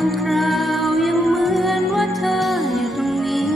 างคราวยังเหมือนว่าเธออยู่ตรงนี้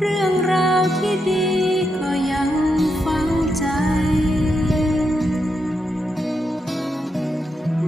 เรื่องราวที่ดีก็ยังฝังใจ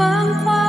บางความ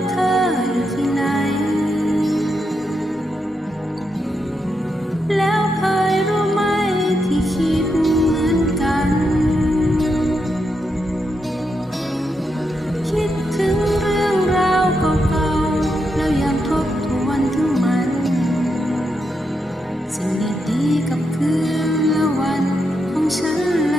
ด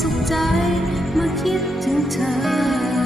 สุขใจเมื่อคิดถึงเธอ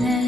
แ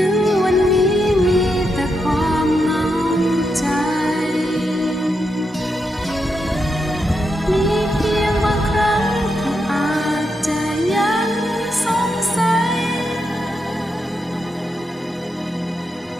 ถึงวันนี้มีแต่ความเหาใจ มีเพียงบางครั้งที่อาจจะยังสงสัย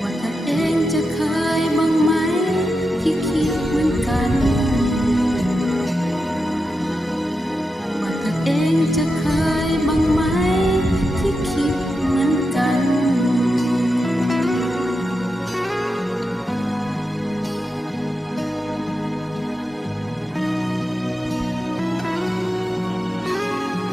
ว่าตัวเองจะเคยบ้างไหมที่คิดเหมือนกัน ว่าตัวเองจะเคยบ้งไหมที่คิดน